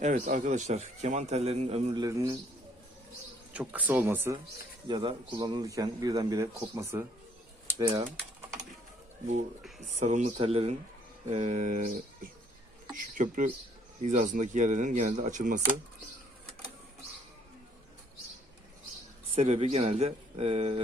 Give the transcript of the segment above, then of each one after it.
Evet arkadaşlar keman tellerinin ömürlerinin çok kısa olması ya da kullanılırken birdenbire kopması veya bu sarımlı tellerin eee, şu köprü hizasındaki yerlerin genelde açılması sebebi genelde eee,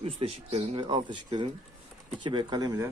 üst eşiklerin ve alt eşiklerin 2B kalem ile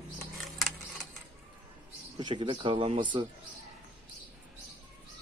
bu şekilde karalanması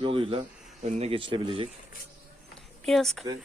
yoluyla önüne geçilebilecek Biraz ve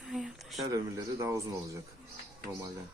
tel ömürleri daha uzun olacak normalden.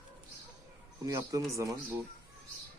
Bunu yaptığımız zaman bu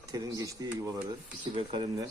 telin geçtiği yuvaları 2B kalemle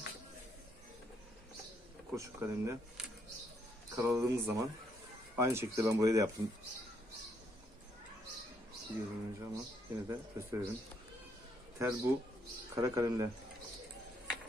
kurşun kalemle karaladığımız zaman aynı şekilde ben burayı da yaptım. Biliyorum önce ama yine de gösterelim. Tel bu kara kalemle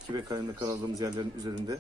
2B kalemle karaladığımız yerlerin üzerinde